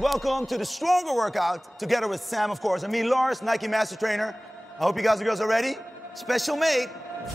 Welcome to the Stronger Workout together with Sam, of course. And me, Larz, Nike Master Trainer. I hope you guys and girls are ready. Special made.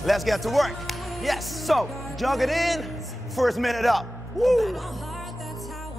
Let's get to work. Yes, so jog it in, first minute up. Woo!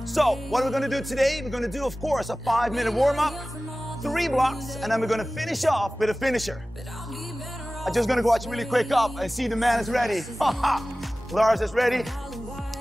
So, what are we gonna do today? We're gonna do, of course, a five minute warm up, three blocks, and then we're gonna finish off with a finisher. I'm just gonna go watch really quick up and see the man is ready. Larz is ready.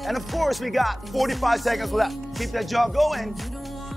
And of course, we got 45 seconds left. Keep that jog going.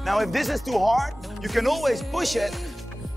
Now, if this is too hard, you can always push it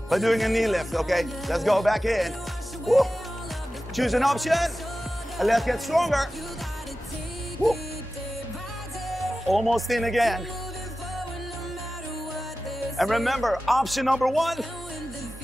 by doing a knee lift, okay? Let's go back in. Woo. Choose an option, and let's get stronger. Woo. Almost in again. And remember, option number one,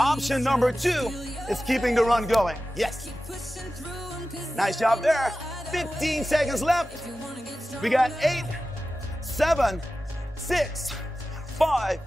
option number two is keeping the run going. Yes. Nice job there. 15 seconds left. We got eight, seven, six, five,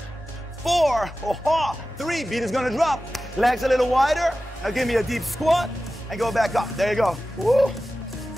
four, oh, three. Beat is gonna drop. Legs a little wider. Now give me a deep squat and go back up. There you go. Woo.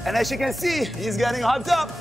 And as you can see, he's getting hyped up.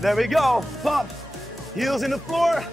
There we go. Pump. Heels in the floor.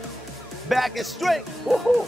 Back is straight. Woohoo.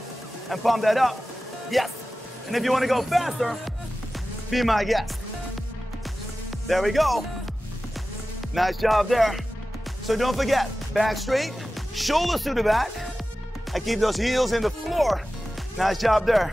And pump that up. Yes. And if you want to go faster, be my guest. There we go. Nice job there. So don't forget, back straight, shoulders to the back, and keep those heels in the floor. Nice job there.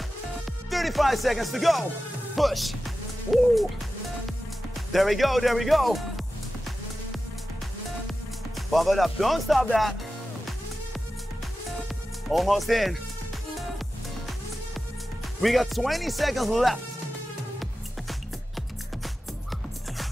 35 seconds to go. Push. Woo. There we go, there we go. Pump it up, don't stop that. Almost in. We got 20 seconds left.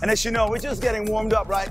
And as you know, we're just getting warmed up, right?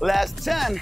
Last 10.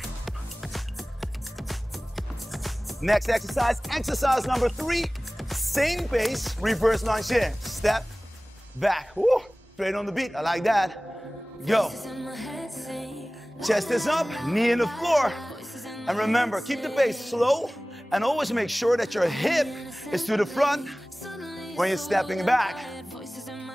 Next exercise, exercise number three, same pace, reverse lunge in. Step back. Woo, straight on the beat. I like that. Go. Chest is up, knee in the floor. And remember, keep the pace slow and always make sure that your hip is to the front when you're stepping back.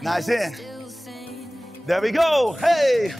Nice in. There we go. Hey.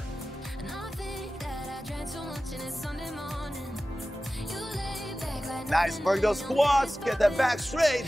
Nice. Work those squats. Get that back straight.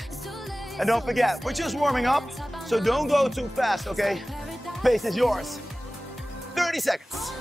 And don't forget, we're just warming up, so don't go too fast, okay? Pace is yours. 30 seconds.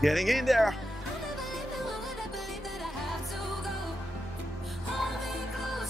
Getting in there.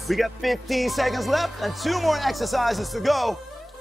We got 15 seconds left and two more exercises to go.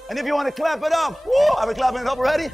And if you want to clap it up, woo, are we clapping it up already?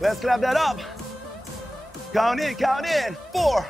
Let's clap that up. Count in, count in. Four,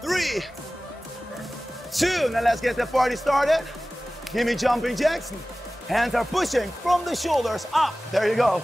three, two. Now let's get the party started. Give me jumping jacks. Hands are pushing from the shoulders up. There you go.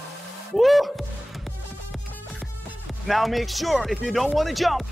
Woo. Now make sure if you don't want to jump,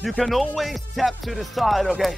you can always tap to the side, okay?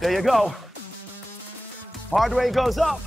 There you go. Hard way goes up.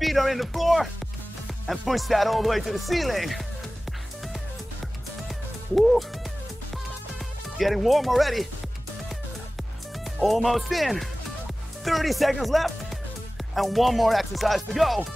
Feet are in the floor. And push that all the way to the ceiling. Woo. Getting warm already. Almost in. 30 seconds left. And one more exercise to go.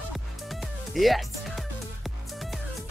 Yes.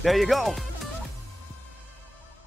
There you go.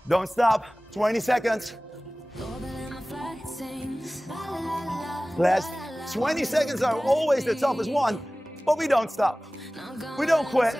Don't stop. 20 seconds. Last 20 seconds are always the toughest one, but we don't stop. We don't quit.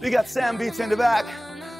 We got Sam Beats in the back.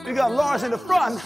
We got Larz in the front.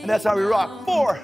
And that's how we rock. Four,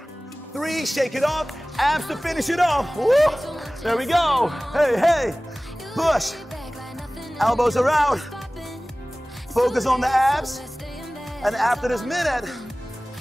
three, shake it off. Abs to finish it off. Woo! There we go. Hey, hey. Push. Elbows around. Focus on the abs. And after this minute,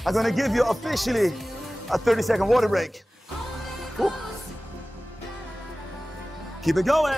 I'm gonna give you officially a 30 second water break. Woo. Keep it going.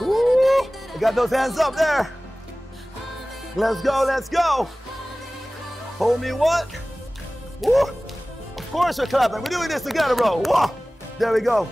Woo. You got those hands up there. Let's go, let's go. Hold me what? Woo. Of course we're clapping. We're doing this together, bro. Whoa. There we go.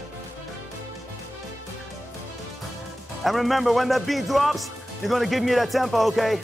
And remember, when that beat drops, you're gonna give me that tempo, okay?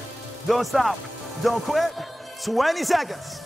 Don't stop. Don't quit. 20 seconds.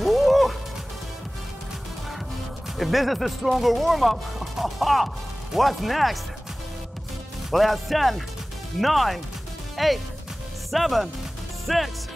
Woo. If this is the stronger warm-up, what's next? Last 10, 9, 8, 7, 6,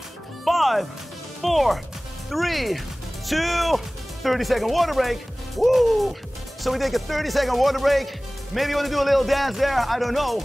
5, 4, 3, 2, 30 second water break. Woo! So we take a 30 second water break. Maybe you want to do a little dance there. I don't know.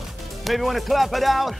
Maybe you want to clap it out.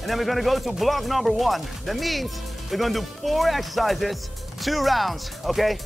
And then we're going to go to block number one. That means we're going to do four exercises, two rounds, okay?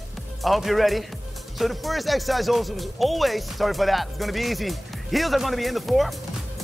I hope you're ready. So the first exercise also is always, sorry for that, it's going to be easy. Heels are going to be in the floor,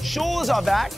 shoulders are back,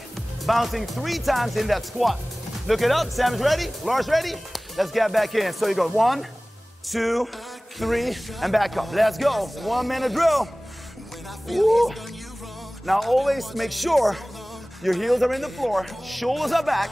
bouncing three times in that squat. Look it up, Sam's ready, Larz ready? Let's get back in. So you go one, two, three, and back up. Let's go. One minute drill. Woo. Now always make sure your heels are in the floor, shoulders are back,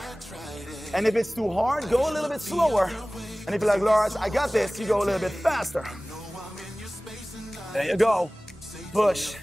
and if it's too hard, go a little bit slower. And if you're like, Larz, I got this, you go a little bit faster. There you go. Push.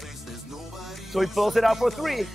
So we pulls it out for three,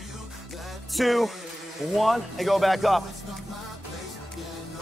two, one, and go back up.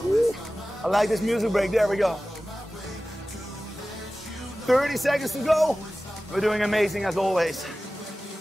Woo. I like this music break. There we go. 30 seconds to go. We're doing amazing as always.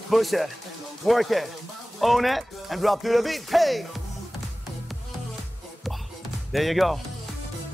Push it, work it, own it, and drop to the beat. Hey! There you go.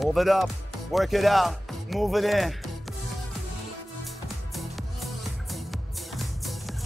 Hold it up, work it out, move it in.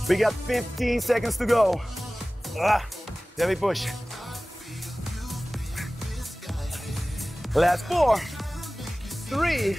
We got 15 seconds to go. Ah, we push. Last four, three,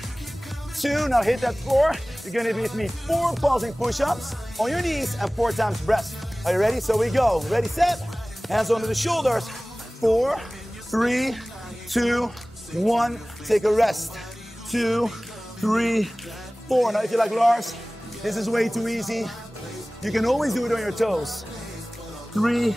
two. Now hit that floor. You're gonna be with me four pausing push-ups on your knees and four times breast. Are you ready? So we go. Ready, set. Hands under the shoulders. Four, three, two, one. Take a rest. Two, three, four. Now if you're like Larz, this is way too easy. You can always do it on your toes. Three,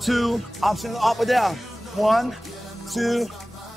two, option up or down. One, two,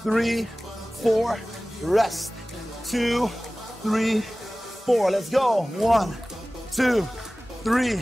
three, four, rest. Two, three, four. Let's go. One, two, three,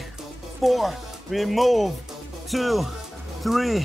four. We move. Two, three,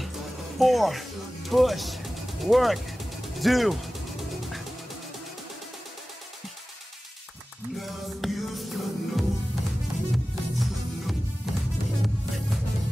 four. Push, work, do.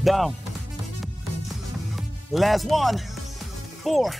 Down. Last one. Four,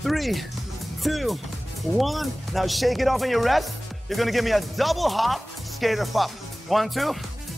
three, two, one. Now shake it off on your rest. You're gonna give me a double hop, skater pop. One, two,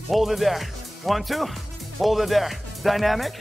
hold it there. One, two, hold it there. Dynamic,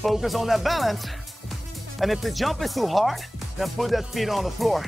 focus on that balance. And if the jump is too hard, then put that feet on the floor.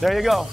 There you go.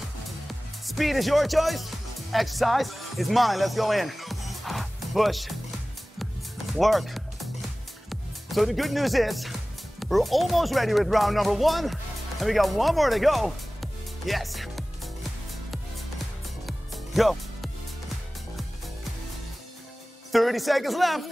Speed is your choice. Exercise is mine. Let's go in. Push. Work. So the good news is we're almost ready with round number one, and we got one more to go. Yes. Go. 30 seconds left.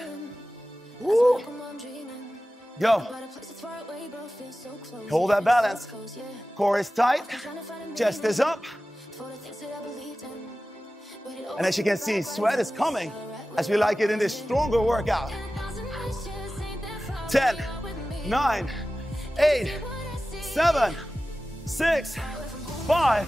Woo. Go. Hold that balance. Core is tight. Chest is up. And as you can see, sweat is coming as we like it in this stronger workout. 10, 9, 8, 7, 6, 5,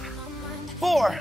4,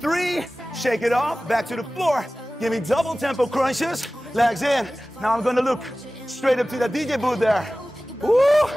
3, shake it off, back to the floor. Give me double tempo crunches, legs in. Now I'm gonna look straight up to that DJ booth there. Woo!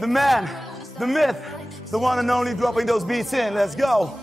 The man, the myth, the one and only dropping those beats in. Let's go.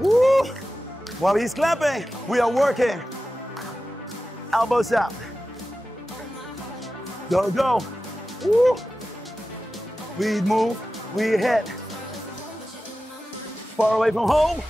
Woo! While he's clapping, we are working. Elbows out. Go, go. Woo! We move, we hit. Far away from home?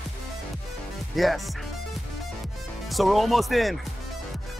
Yes. So we're almost in.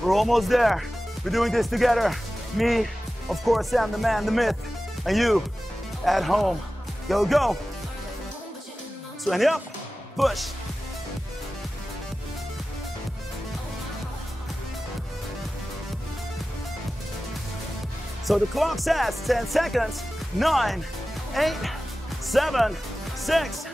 We're almost there. We're doing this together. Me, of course, Sam, the man, the myth, and you at home. Go, go. Swing up, push. So the clock says 10 seconds, nine, eight, seven, six,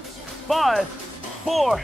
five, four,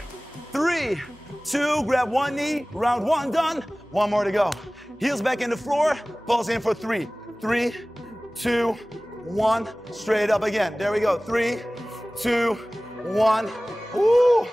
three, two, grab one knee, round one done, one more to go. Heels back in the floor, pulse in for three, three, two, one, straight up again. There we go, three, two, one, ooh,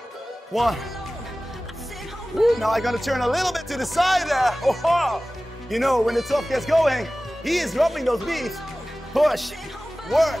one. Woo! Now I'm gonna turn a little bit to the side there. Oh, you know, when the tough gets going, He is dropping those beats. Push, work,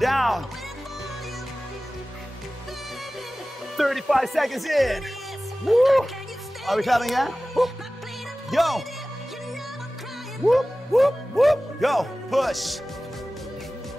down. 35 seconds in. Woo! Are we clapping again? Whoop. Go. Whoop, whoop, whoop. Go. Push.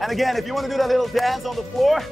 And again, if you want to do that little dance on the floor,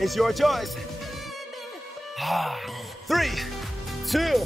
it's your choice. Ah. Three, two,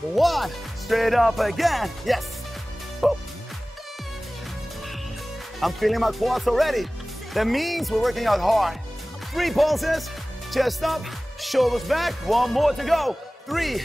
one. Straight up again. Yes. I'm feeling my quads already. That means we're working out hard. Three pulses, chest up, shoulders back. One more to go. Three,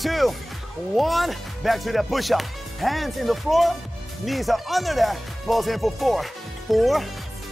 two, one. Back to that push-up. Hands in the floor, knees are under there. Pulse in for four, four,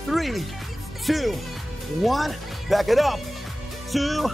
three, two, one. Back it up. Two,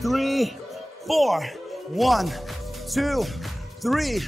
three, four. One, two, three,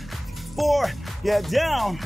four. Get down.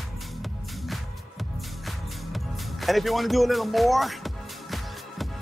And if you want to do a little more,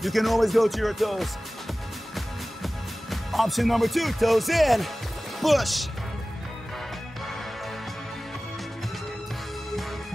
you can always go to your toes. Option number two, toes in, push.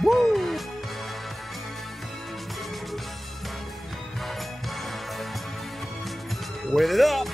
Woo! Wait it up.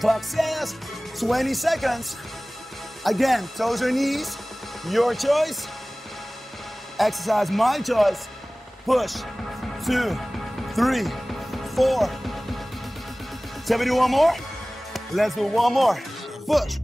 Clock says 20 seconds. Again, toes or knees, your choice. Exercise, my choice. Push. Two, three, four. Shall we do one more? Let's do one more. Push.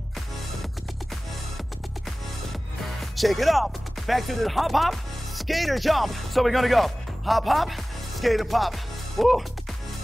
Shake it up. Back to the hop hop, skater jump. So we're gonna go hop hop, skater pop. Woo.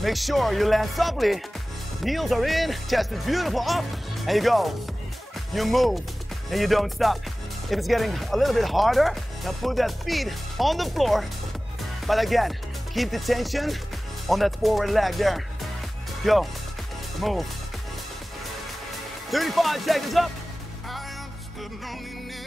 Make sure you land softly. Heels are in, chest is beautiful up, and you go. You move, and you don't stop. If it's getting a little bit harder, now put that feet on the floor. But again, keep the tension on that forward leg there. Go, move. 35 seconds up.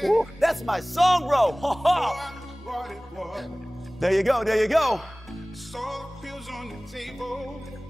Ooh, that's my song, bro. there you go, there you go.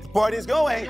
The party's going.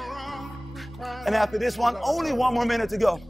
And after this one, only one more minute to go.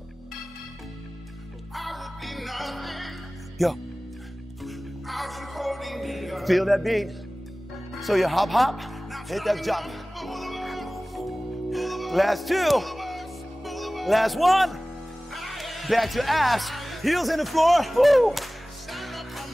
Go. Feel that beat. So you hop, hop, hit that jump. Last two. Last one. Back to ass. Heels in the floor. Woo.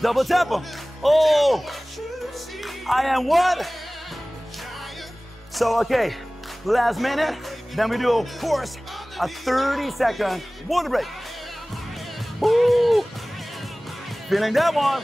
Double tempo. Oh. I am what? So, okay. Last minute. Then we do, of course, a 30 second water break. Woo. Feeling that one.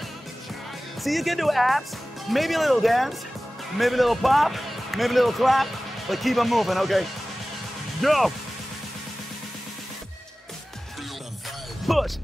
See, you can do abs, maybe a little dance, maybe a little pop, maybe a little clap, but keep on moving, okay? Go. Push.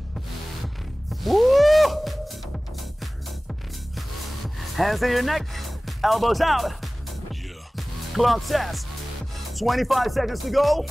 Woo! Hands in your neck, elbows out. Yeah. Clock says 25 seconds to go,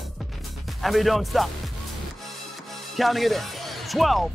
and we don't stop. Counting it in. 12,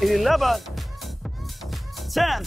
11, 10,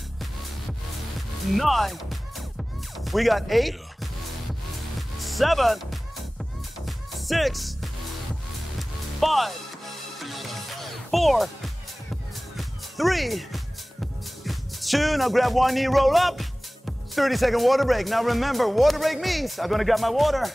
9, we got 8, 7, 6, 5, 4, 3, 2, now grab one knee, roll up, 30 second water break. Now remember, water break means I'm gonna grab my water,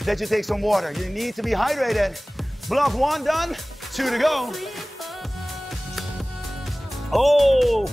that you take some water. You need to be hydrated. Block one done, two to go. Oh!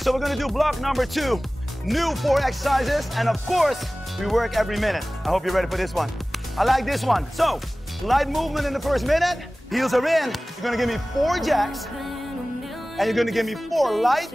So we're gonna do block number two. New four exercises, and of course, we work every minute. I hope you're ready for this one. I like this one. So, light movement in the first minute, heels are in. You're gonna give me four jacks, and you're gonna give me four light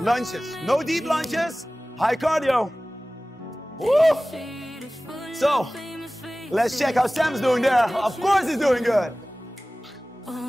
lunges. No deep lunges, high cardio. Woo! So, let's check how Sam's doing there. Of course he's doing good.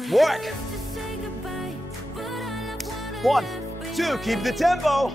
Work. One, two, keep the tempo.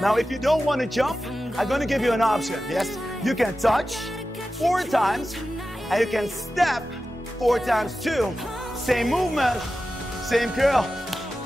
Now, if you don't want to jump, I'm going to give you an option. Yes, you can touch four times and you can step four times too. Same movement, same curl.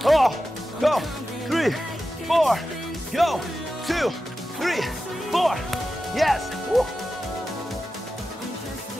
Oh, go. Three, four, go. Two, three, four. Yes. Woo.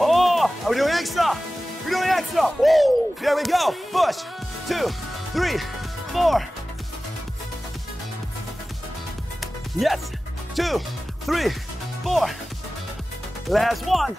Oh, are we doing extra? We're doing extra. Woo. There we go. Push. Two, three, four. Yes, two, three, four. Last one.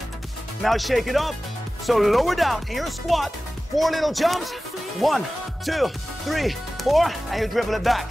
Now shake it up. So lower down in your squat, four little jumps. One, two, three, four, and you dribble it back.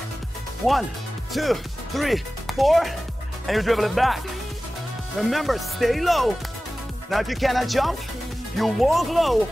One, two, three, four, and you dribble it back. Remember, stay low. Now if you cannot jump, you walk low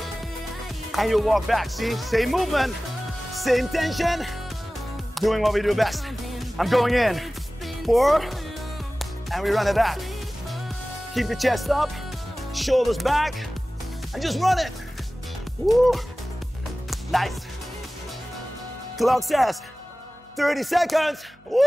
and you walk back. See, same movement, same tension, doing what we do best. I'm going in, four, and we run it back. Keep the chest up, shoulders back, and just run it. Woo. Nice. Clock says 30 seconds. Woo.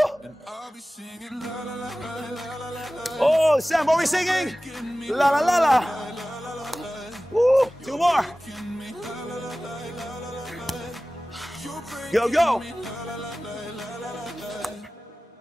Oh, Sam, what are we singing? La la la la. Woo. Two more. Go, go.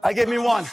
I give me one.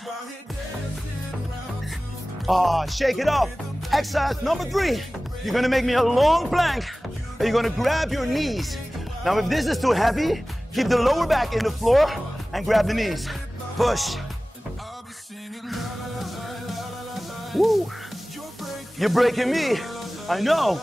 Ah, oh, shake it off. Exercise number three. You're gonna make me a long plank, and you're gonna grab your knees. Now, if this is too heavy, keep the lower back in the floor and grab the knees. Push. Woo. You're breaking me. I know.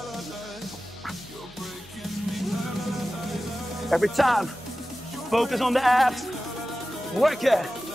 Every time, focus on the abs. Work it.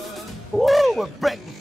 Woo, we're breaking.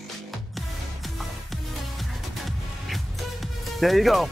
There you go.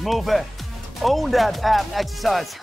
Move it. Own that ab exercise.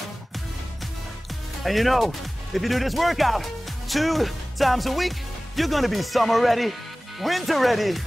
And you know, if you do this workout two times a week, you're gonna be summer ready, winter ready,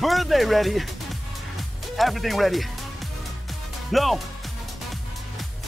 birthday ready, everything ready. Go.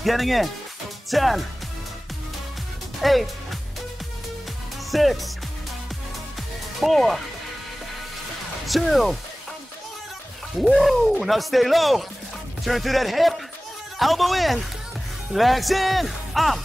Getting in. 10, 8, 6, 4, 2, Woo! Now stay low. Turn to that hip. Elbow in. Legs in. Up.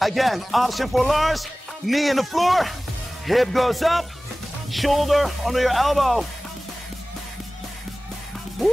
Again, option for Larz. Knee in the floor. Hip goes up. Shoulder under your elbow. Woo!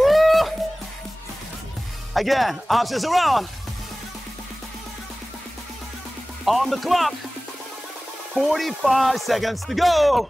Again, options around. On the clock. 45 seconds to go.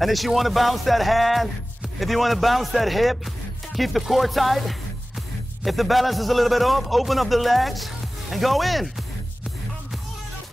And if you want to bounce that hand, if you want to bounce that hip, keep the core tight. If the balance is a little bit off, open up the legs and go in.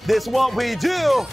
This is what we do.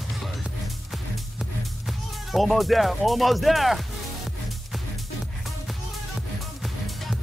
Almost there, almost there.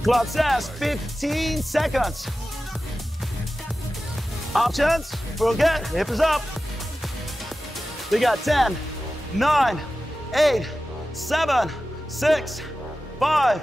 Clock says 15 seconds. Options, forget, hip is up. We got 10, 9, 8, seven, six, five,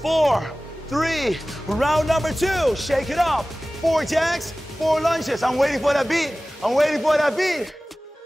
four, three. Round number two, shake it up. Four jacks, four lunges. I'm waiting for that beat. I'm waiting for that beat.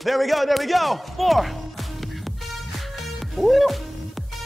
There we go, there we go. Four. Woo.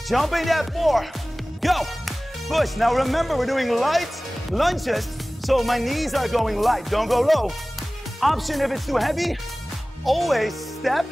Jumping that four. Go. Push. Now remember, we're doing light lunges, so my knees are going light. Don't go low. Option if it's too heavy, always step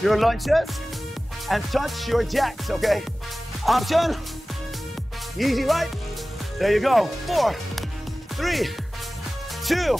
your lunges and touch your jacks, okay? Option, easy, right? There you go. Four, three, two,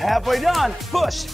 halfway done. Push.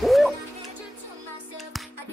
Woo.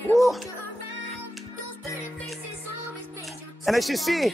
Woo. And as you see,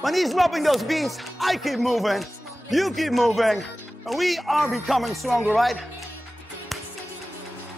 when he's dropping those beats, I keep moving, you keep moving, and we are becoming stronger, right?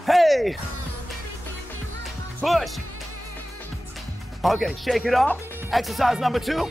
Hey! Push. Okay, shake it off. Exercise number two.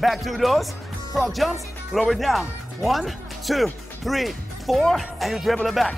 Back to those. Frog jumps. Lower down. One, two, three, four, and you dribble it back.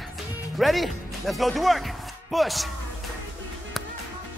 Ready? Let's go to work. Push.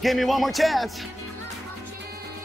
Give me one more chance.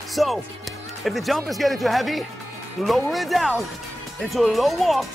So, if the jump is getting too heavy, lower it down into a low walk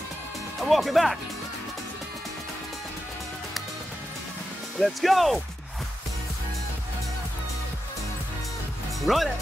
and walk it back. Let's go. Run it.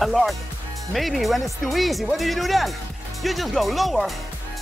And Lord, maybe when it's too easy, what do you do then? You just go lower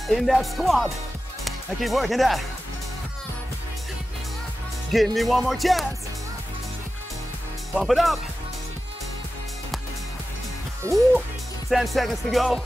in that squat and keep working that. Give me one more chance. Pump it up. Woo. 10 seconds to go,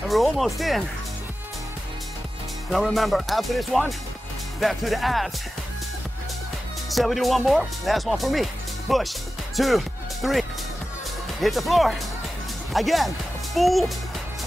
and we're almost in. Now remember, after this one, back to the abs. Shall we do one more? Last one for me. Push, two, three. Hit the floor. Again, full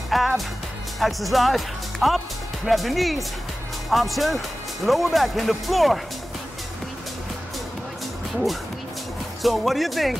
ab exercise. Up, grab the knees. Option, lower back in the floor. Ooh. So what do you think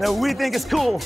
that we think is cool?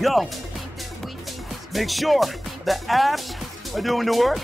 Go. Make sure the abs are doing the work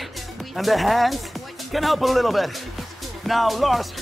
and the hands can help a little bit. Now, Larz,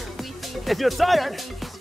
if you're tired,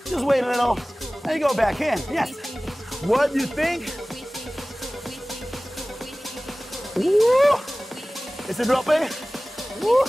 just wait a little and you go back in. Yes. What do you think? Woo! Is it dropping? Woo!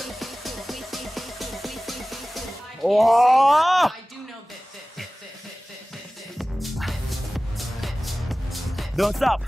Oh! Don't stop.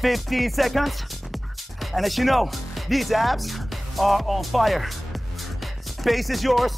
15 seconds. And as you know, these abs are on fire. Pace is yours.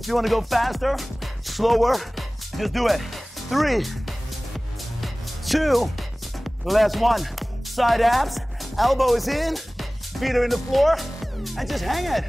If you want to go faster, slower, just do it. Three, two, last one. Side abs, elbow is in, feet are in the floor, and just hang it.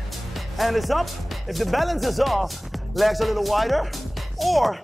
Hand is up. If the balance is off, legs a little wider, or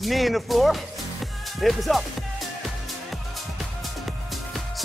knee in the floor, hip is up.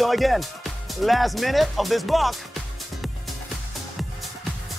So again, last minute of this block.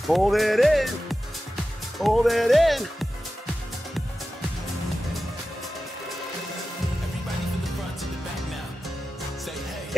Hold it in. Hold it in.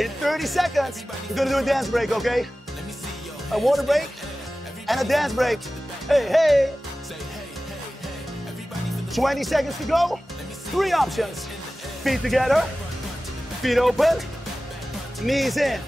In 30 seconds, we're gonna do a dance break, okay? A water break and a dance break. Hey, hey. 20 seconds to go. Three options. Feet together, feet open, knees in.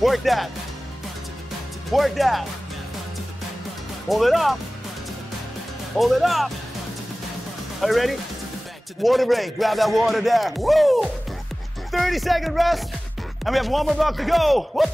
Work that. Work that. Hold it up. Hold it up. Are you ready? Water break. Grab that water there. Woo! 30 second rest. And we have one more block to go. Whoop.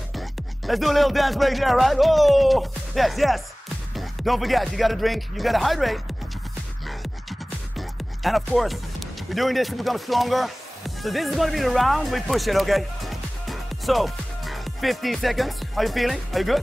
Let's do a little dance break there, right? Oh, yes, yes. Don't forget, you gotta drink, you gotta hydrate. And of course, we're doing this to become stronger. So this is gonna be the round we push it, okay? So, 15 seconds. How you feeling? Are you good?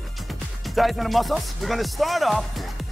Tighten the muscles. We're gonna start off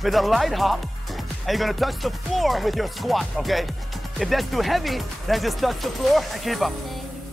with a light hop, and you're gonna touch the floor with your squat, okay? If that's too heavy, then just touch the floor and keep up.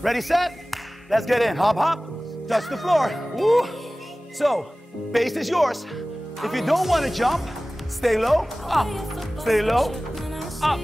Ready, set? Let's get in. Hop, hop. Touch the floor. Woo. So, base is yours. If you don't want to jump, stay low, up. Stay low, up.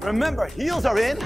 Remember, heels are in,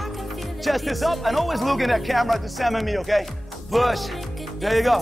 chest is up, and always look in that camera to Sam and me, okay? Push. There you go.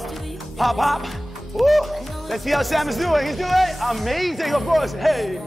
Hop, hop. Woo. Let's see how Sam is doing. He's doing amazing, of course. Hey.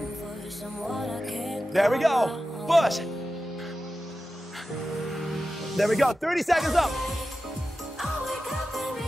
There we go. Push. There we go. 30 seconds up.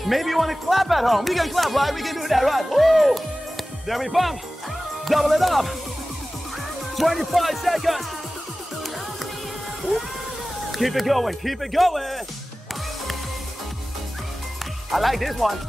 Maybe you want to clap at home. We can clap, right? We can do that, right? Woo! There we pump. Double it up. 25 seconds. Woo. Keep it going. Keep it going. I like this one.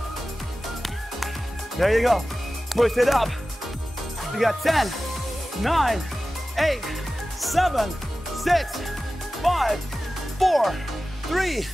There you go. Push it up. You got 10, 9, 8, 7, 6, 5, 4, 3,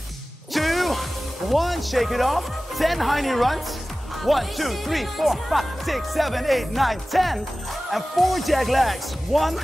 2, 1. Shake it off. 10 high knee runs. 1, 2, 3, 4, 5, 6, 7, 8, 9, 10. And 4 jack legs. 1,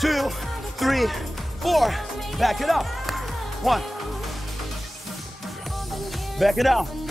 2, 3, 4. Back it up. 1. Back it down.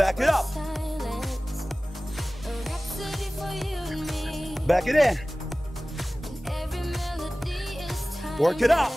Back it up. Back it in. Work it up.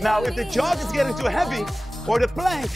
Now, if the jog is getting too heavy or the plank,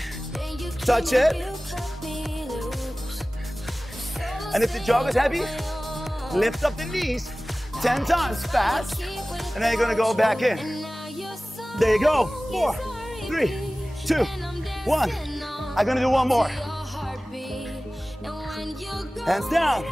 touch it. And if the jog is heavy, lift up the knees 10 times fast, and then you're gonna go back in. There you go. Four, three, two, one. I'm gonna do one more. Hands down.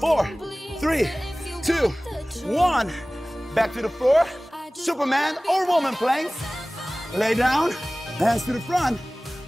Four, three, two, one. Back to the floor. Superman or woman plank. Lay down, hands to the front.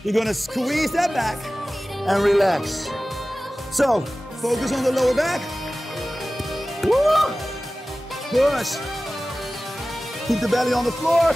You're gonna squeeze that back and relax. So, focus on the lower back. Woo! Push. Keep the belly on the floor.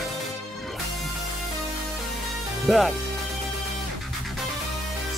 Back.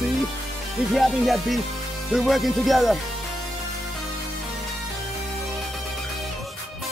See? We're grabbing that beat. We're working together.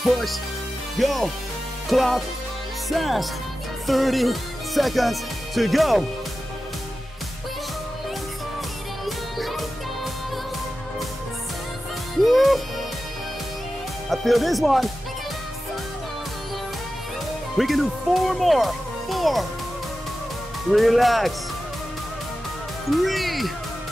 Push. Go. Clock. Sash. 30 seconds to go. Woo! I feel this one. We can do four more. Four. Relax.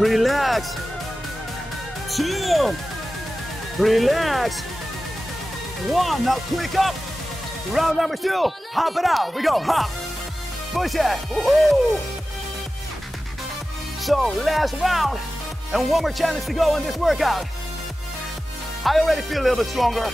Relax. Two. Relax. One. Now quick up. Round number two. Hop it out. We go. Hop. Push it. Woohoo! So last round and one more challenge to go in this workout. I already feel a little bit stronger.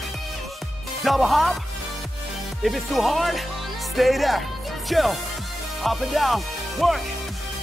Double hop. If it's too hard, stay there. Chill. Up and down. Work.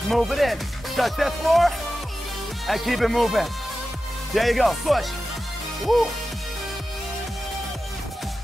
Move it in. Touch that floor and keep it moving. There you go. Push. Woo.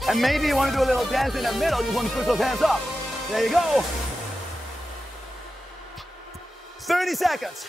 And maybe you want to do a little dance in the middle. You want to push those hands up. There you go. 30 seconds.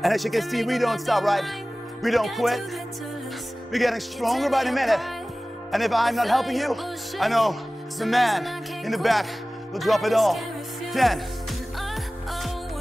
And as you can see, we don't stop, right? We don't quit. We're getting stronger by the minute. And if I'm not helping you, I know the man in the back will drop it all. 10,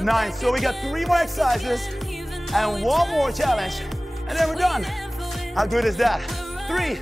9. So we got three more exercises and one more challenge. And then we're done. How good is that? Three,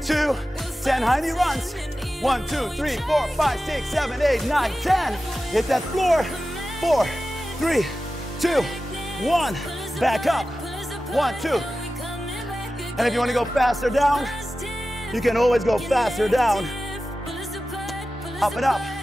two, ten 10 high knee runs. One, two, three, four, five, six, seven, eight, nine, ten. Hit that floor. Four, three, two, one. Back up. One, two. And if you want to go faster down, you can always go faster down. Up and up.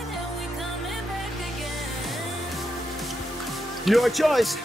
Your choice.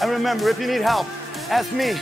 And remember, if you need help, ask me.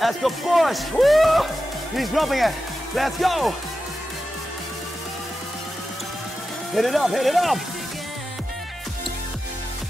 Ask of course. Woo! He's dropping it. Let's go. Hit it up, hit it up.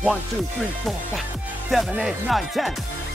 One, two, three, four, five, seven, eight, nine, ten.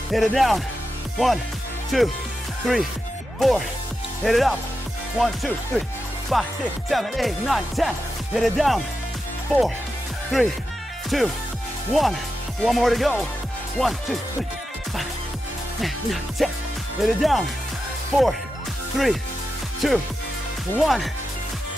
Hit it down. One, two, three, four. Hit it up. One, two, three, five, six, seven, eight, nine, ten. Hit it down. Four, three, two, one. One more to go. One, two, three, five, ten. Hit it down. Four, three, two, one.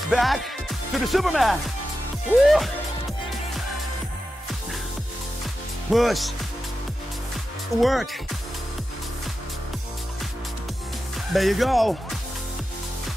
Back to the Superman. Woo! Push. Work. There you go.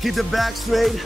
Keep the back straight.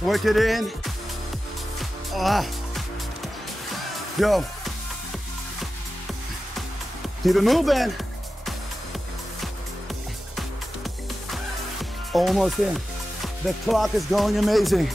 Work it in. Ah. Go. Keep it moving. Almost in. The clock is going amazing.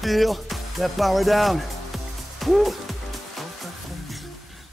Feel that power down. Woo.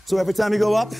So every time you go up,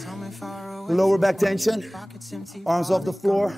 lower back tension, arms off the floor,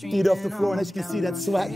feet off the floor, and as you can see, that sweat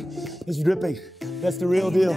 is dripping. That's the real deal.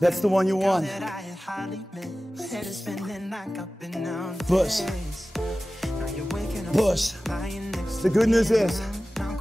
That's the one you want. Push. Push. The good news is,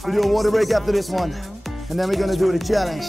we do a water break after this one, and then we're gonna do the challenge.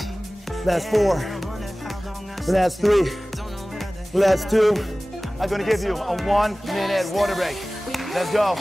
Last four, last three, last two. I'm gonna give you a one minute water break. Let's go.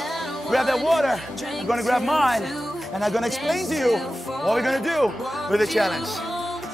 Grab that water. I'm gonna grab mine, and I'm gonna explain to you what we're gonna do with the challenge.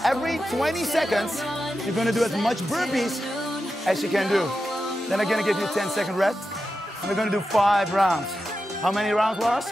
Every 20 seconds, you're gonna do as much burpees as you can do. Then I'm gonna give you a 10 second rest, we're gonna do five rounds. How many rounds, Larz?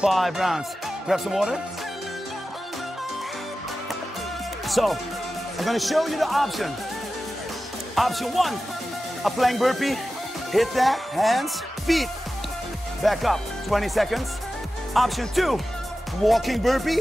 Five rounds. Grab some water. So, I'm gonna show you the option. Option one, a plank burpee. Hit that, hands, feet. Back up, 20 seconds. Option two, walking burpee.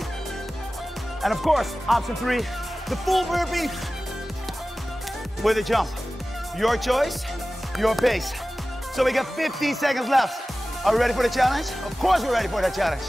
And of course, option three, the full burpee with a jump. Your choice, your pace. So we got 15 seconds left. Are we ready for the challenge? Of course we're ready for that challenge.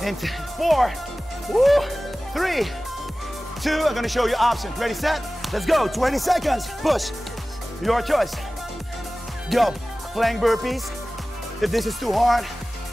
In four, woo, three, two, I'm gonna show you options. Ready, set, let's go. 20 seconds, push. Your choice. Go. Plank burpees. If this is too hard,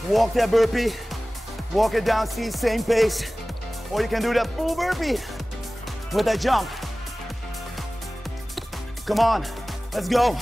walk that burpee. Walk it down, see, same pace. Or you can do that full burpee with that jump. Come on, let's go.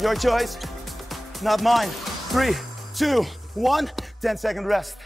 Your choice, not mine. Three, two, one. 10 second rest.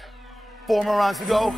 Four more rounds to go.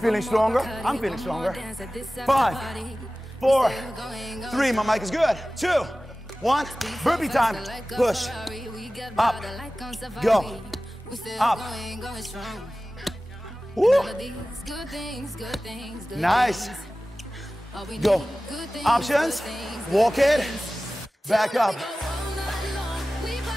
Feeling stronger? I'm feeling stronger. Five, four, three. My mic is good. Two, one. Burpee time. Push. Up. Go. Up. Woo. Nice. Go. Options. Walk it. Back up.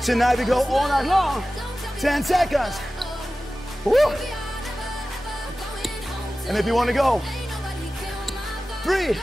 Tonight we go all night long. 10 seconds. Woo. And if you want to go, three,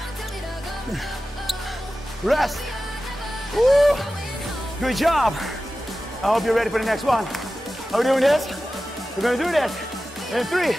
rest. Woo. Good job. I hope you're ready for the next one. Are we doing this? We're gonna do this in three,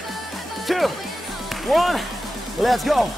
two, one. Let's go.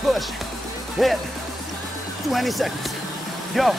Push, hit. 20 seconds. Go.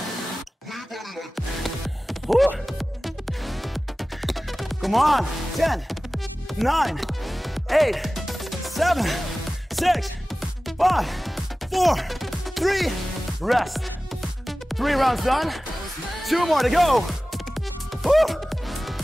Woo. Come on. 10, 9, 8, 7, 6, 5, 4, 3, rest. Three rounds done. Two more to go. Woo.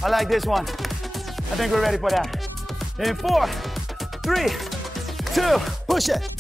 I like this one. I think we're ready for that. In four, three, two, push it.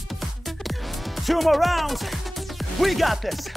Two more rounds. We got this.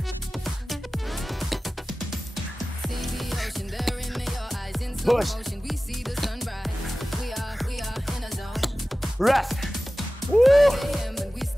Push. Rest. Woo.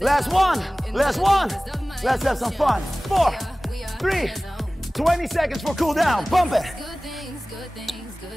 Last one. Last one. Let's have some fun. Four, three, 20 seconds for cool down. Bump it.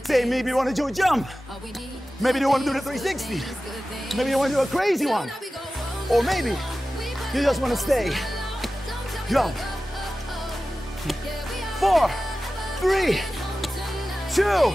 Say maybe you want to do a jump. Maybe you want to do the 360. Maybe you want to do a crazy one. Or maybe you just want to stay. Go. Four, three, two,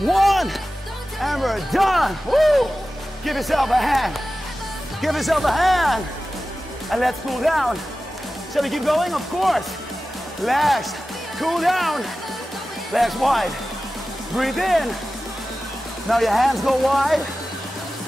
one, and we're done. Woo! Give yourself a hand. Give yourself a hand. And let's cool down. Shall we keep going? Of course. Legs, cool down. Legs wide. Breathe in. Now your hands go wide.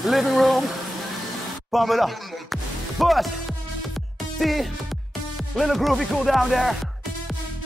Living room. Pump it up. Push. See? Little groovy cool down there.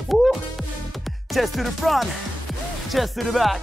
Woo. Chest to the front. Chest to the back.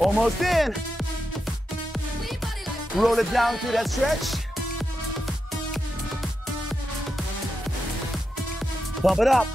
Almost in. Roll it down to that stretch. Pump it up.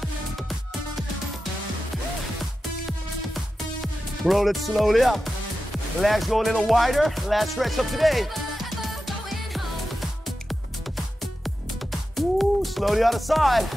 Roll it slowly up. Legs go a little wider. Last stretch of today. Woo, slowly other side.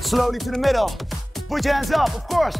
Slowly to the middle. Put your hands up, of course.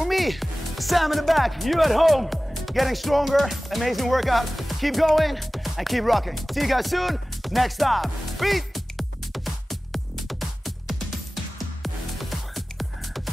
For me, Sam in the back, you at home, getting stronger, amazing workout. Keep going and keep rocking. See you guys soon, next time. Peace.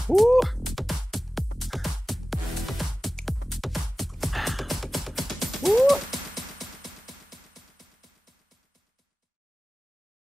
Woo.